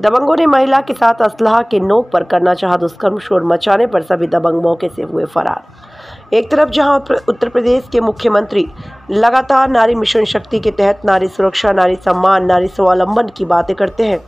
दबंगों ने महिला के साथ असलाह के नोक पर करना चाहा, दुष्कर्म शोर मचाने पर सभी दबंग मौके से हुए फरार। एक तरफ़ जहाँ उत्तर प्रदेश के मुख्यमंत्री लगातार नारी मिशन शक्ति के तहत नारी सुरक्षा, नारी सम्मान, नारी स्वावलंबन की बातें करते हैं,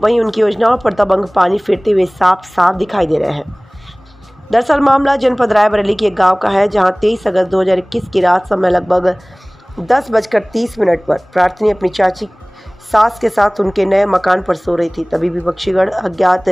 वहीं उनकी योजनाओं पर दबंग पानी फिरते हुए साफ़ साफ़ दिखाई दे रहे हैं। दरअसल मामला जनपद रायबरेली के एक गाँव का है, जहाँ तेईस अगस्त 2021 की रात समय लगभग दस बजकर तीस मिनट पर प्रार्थनी अपनी चाची सास के साथ उनके नए मकान पर सो रही थी। तभी विपक्षीगढ़ अज्ञात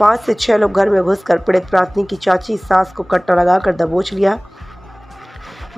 पाँच से छह लोग घर में घुसकर पीड़ित प्रार्थनी की चाची सास को कट्टा लगाकर दबोच लिया,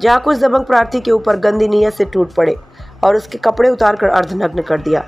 जहाँ कुछ दबंग प्रार्थी के ऊपर गंदी नीयत से टूट पड़े और उसके कपड़े उतारकर अर्धनग्न कर दिया।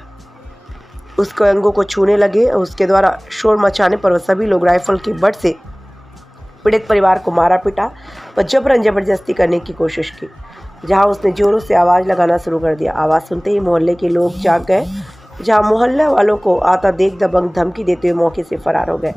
उसके अंगों को छूने लगे और उसके द्वारा शोर मचाने पर वह सभी लोग राइफल के बट से पीड़ित परिवार को मारा पीटा व जबरन ज़बरदस्ती करने की कोशिश की। जहाँ उसने जोरों से आवाज़ लगाना शुरू कर दिया। आवाज़ सुनते ही मोहल्ले के लोग जाग गए, जहाँ मोहल्ले वालों को आता देख दबंग धमकी देते हुए मौके से फरार हो गए।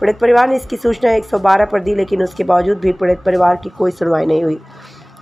पीड़ित परिवार ने इसकी सूचना 112 पर दी, लेकिन उसके बावजूद भी पीड़ित परिवार की कोई सुनवाई नहीं हुई।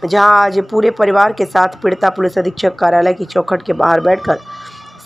जहाँ आज पूरे परिवार के साथ पीड़िता पुलिस अधीक्षक कार्यालय की चौखट के बाहर बैठकर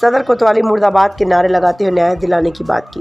सदर कोतवाली मुर्दाबाद के नारे लगाते हुए न्याय दिलाने की बात की।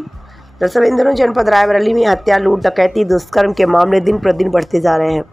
दरअसल इन जनपद रायबरेली में हत्या, लूट, डकैती, दुष्कर्म के मामले दिन प्रतिदिन बढ़ते जा रहे हैं।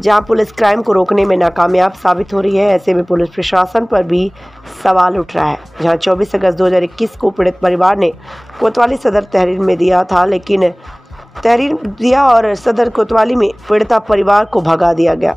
जहाँ पुलिस क्राइम को रोकने में नाकामयाब साबित हो रही है, ऐसे में पुलिस प्रशासन पर भी सवाल उठ रहा है। जहाँ 24 अगस्त 2021 को पीड़ित परिवार ने कोतवाली सदर तहरीर में दिया था, लेकिन तहरीर दिया और सदर कोतवाली में पीड़िता परिवार को भगा दिया गया।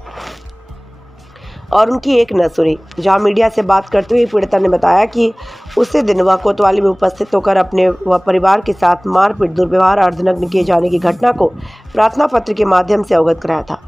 और उनकी एक न सुनी जहाँ मीडिया से बात करते हुए पीड़िता ने बताया कि उसी दिन वह कोतवाली में उपस्थित होकर अपने व परिवार के साथ मारपीट, दुर्व्यवहार, अर्धनग्न किए जाने की घटना को प्रार्थना पत्र के माध्यम से अवगत कराया था।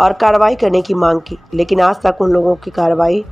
और कार्रवाई करने की मांग की। लेकिन आज तक उन लोगों की कार्रवाई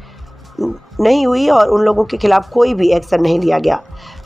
नहीं हुई और उन लोगों के खिलाफ कोई भी एक्शन नहीं लिया गया।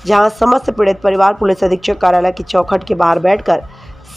जहाँ समस्त पीड़ित परिवार पुलिस अधीक्षक कार्यालय की चौखट के बाहर बैठकर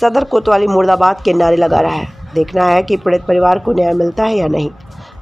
सदर कोतवाली मुर्दाबाद के नारे लगा रहा है। देखना है कि पीड़ित परिवार को न्याय मिलता है या नहीं,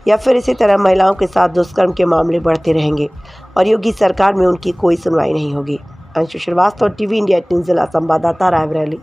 या फिर इसी तरह महिलाओं के साथ दुष्कर्म के मामले बढ़ते रहेंगे और योगी सरकार में उनकी कोई सुनवाई नहीं होगी। Anshu Srivastava, TV India eighteen जिला संवाददाता रायबरेली।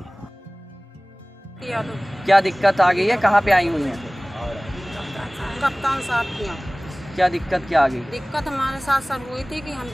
क्या दिक्कत आ गई है? कहाँ पे आई हुई हैं? कप्तान साहब के क्या दिक्कत क्या आ गई? दिक्कत हमारे साथ सर हुई थी कि हम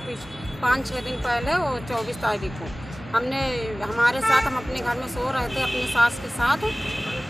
पाँच छः दिन पहले वो चौबीस तारीख को। हमने हमारे साथ हम अपने घर में सो रहे थे अपने सास के साथ।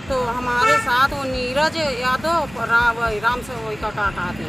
तो हमारे साथ वो नीरज यादव रा, राम से वही का का कहते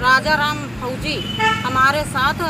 राजा राम फौजी हमारे साथ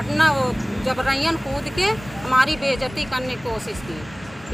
घटना वो जबरैन कूद के हमारी बेजती करने की कोशिश की।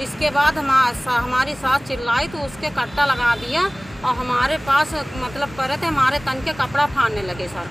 इसके बाद हम हमारी सास चिल्लाई तो उसके कट्टा लगा दिया और हमारे पास मतलब करे थे, हमारे तन के कपड़ा फाड़ने लगे सर।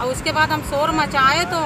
और उसके बाद हम शोर मचाए तो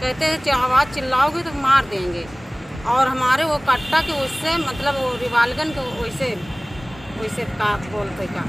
कहते थे आवाज़ चिल्लाओगे तो मार देंगे। और हमारे वो कट्टा के उससे मतलब वो रिवालगन के वैसे वैसे का बोलते क्या?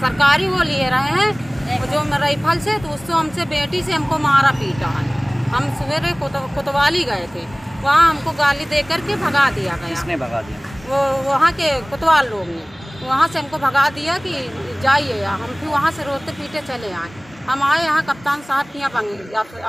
सरकारी वो लिए रहे हैं जो राइफल से तो उससे हमसे बेटी से हमको मारा पीटा है। हम सवेरे कोतवाली गए थे। वहाँ हमको गाली दे करके भगा दिया गया। किसने भगा दिया? वो वहाँ के कोतवाल लोग ने। वहाँ से हमको भगा दिया कि जाइए हम फिर वहाँ से रोते पीटे चले आए। हम आए यहाँ कप्तान साहब के यहाँ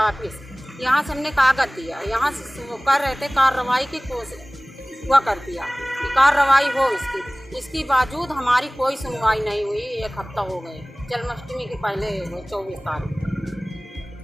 ऑफ़िस। यहाँ से हमने कागज़ दिया। यहाँ से वो कर रहे थे कार्रवाई की कोशिश। हुआ कर दिया कि कार्रवाई हो इसकी। इसके बावजूद हमारी कोई सुनवाई नहीं हुई। एक हफ़्ता हो गए। जन्माष्टमी के पहले चौबीस तारीख।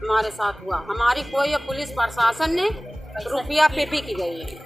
हमारे साथ हुआ। हमारी कोई पुलिस प्रशासन ने रुपया पेपी की गई है।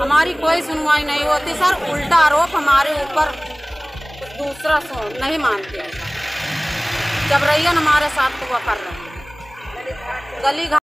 हमारी कोई सुनवाई नहीं होती, सर। उल्टा आरोप हमारे ऊपर दूसरा सो नहीं मानते जब रैयन हमारे साथ हुआ कर रहे हैं। गली